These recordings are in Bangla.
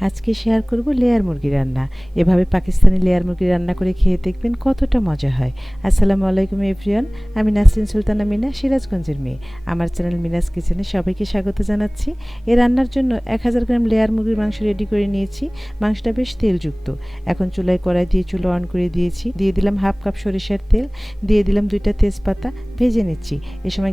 আজকে শেয়ার করব লেয়ার মুরগি রান্না। এভাবে পাকিস্তানি লেয়ার মুরগি রান্না করে খেয়ে দেখবেন কতটা মজা হয়। আসসালামু আলাইকুম এভরিওয়ান আমি নাসরিন সুলতানা মিনা, সিরাজগঞ্জের মেয়ে। আমার চ্যানেল মিনাস কিচেনে সবাইকে স্বাগত জানাচ্ছি। এ রান্নার জন্য এক হাজার গ্রাম লেয়ার মুরগির মাংস রেডি করে নিয়েছি। মাংসটা বেশ তেলযুক্ত। এখন চুলায় কড়াই দিয়ে চুলো অন করে দিয়েছি। দিয়ে দিলাম হাফ কাপ সরিষার তেল। দিয়ে দিলাম দুইটা তেজপাতা। ভেজে নিচ্ছি। এ সময়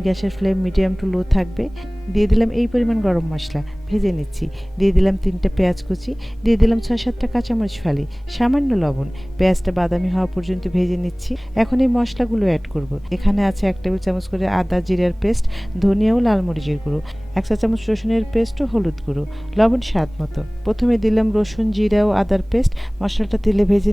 গ্যাসের ফ্লেম মিডিয়াম টু লো থাকবে। দিয়ে দিলাম এই পরিমাণ গরম মশলা, ভেজে নিচ্ছি। দিয়ে দিলাম তিনটে পেঁয়াজ কুচি, দিয়ে দিলাম ছয় সাতটা কাঁচামরিচ ফালি, সামান্য লবণ। পেঁয়াজটা বাদামি হওয়া পর্যন্ত ভেজে নিচ্ছি। এখন এই মশলাগুলো অ্যাড করব। এখানে আছে এক টেবিল চামচ করে আদা জিরার পেস্ট, ধনিয়া ও লাল মরিচের গুঁড়ো, এক চা চামচ রসুনের পেস্ট ও হলুদ গুঁড়ো, লবণ স্বাদ মতো। প্রথমে দিলাম রসুন, জিরা ও আদার পেস্ট, মশলাটা তেলে ভেজে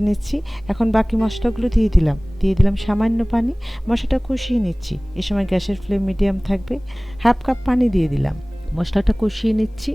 নিচ্ছি। এখন বাকি মশলাগুলো দিয়ে দিলাম। দিয়ে দিলাম সামান্য পানি। মশলাটা কষিয়ে নিচ্ছি। এ সময় গ্যাসের ফ্লেম মিডিয়াম থাকবে। হাফ কাপ পানি দিয়ে দিলাম। মশলাটা কষিয়ে নিচ্ছি।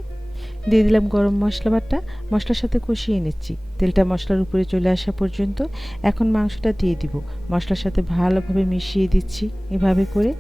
দিয়ে দিলাম গরম মশলা বাটা। মশলার সাথে কষিয়ে নিচ্ছি। তেলটা মশলার উপরে চলে আসা পর্যন্ত। এখন মাংসটা দিয়ে দিব। মশলার সাথে ভালোভাবে মিশিয়ে দিচ্ছি। এভাবে করে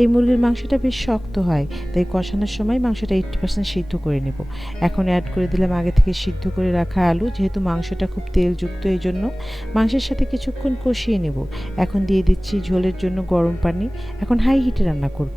এই মুরগির মাংসটা বেশ শক্ত হয়, তাই কষানোর সময় মাংসটা এইটটি পার্সেন্ট সিদ্ধ করে নেব। এখন অ্যাড করে দিলাম আগে থেকে সিদ্ধ করে রাখা আলু, যেহেতু মাংসটা খুব তেলযুক্ত এই জন্য, মাংসের সাথে কিছুক্ষণ কষিয়ে নেব। এখন দিয়ে দিচ্ছি ঝোলের জন্য গরম পানি, এখন হাই হিটে রান্না করব।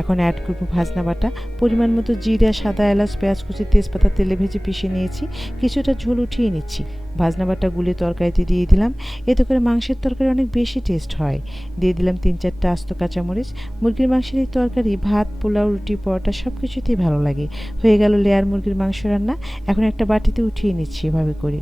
এখন অ্যাড করব ভাজনা বাটা, পরিমাণ মতো জিরা, সাদা এলাচ, পেঁয়াজ কুচি, তেজপাতা, তেলে ভেজে পিষে নিয়েছি, কিছুটা ঝোল উঠিয়ে নিচ্ছি। ভাজনা বাটা গুলে তরকারিতে দিয়ে দিলাম। এতে করে মাংসের তরকারি অনেক বেশি টেস্ট হয়। দিয়ে দিলাম তিন চারটা আস্ত কাঁচামরিচ। মুরগির মাংসের এই তরকারি, ভাত, পোলাও, রুটি, পরোটা সব কিছুতেই ভালো লাগে। হয়ে গেল লেয়ার মুরগির মাংস রান্না। এখন একটা বাটিতে উঠিয়ে নিচ্ছি এভাবে করে।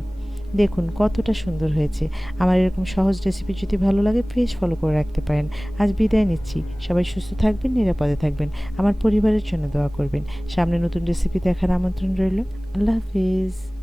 দেখুন কতটা সুন্দর হয়েছে। আমার এরকম সহজ রেসিপি যদি ভালো লাগে প্লিজ ফলো করে রাখতে পারেন। আজ বিদায় নিচ্ছি। সবাই সুস্থ থাকবেন, নিরাপদে থাকবেন। আমার পরিবারের জন্য দোয়া করবেন। সামনে নতুন রেসিপি দেখার আমন্ত্রণ রইল। আল্লাহ হাফিজ।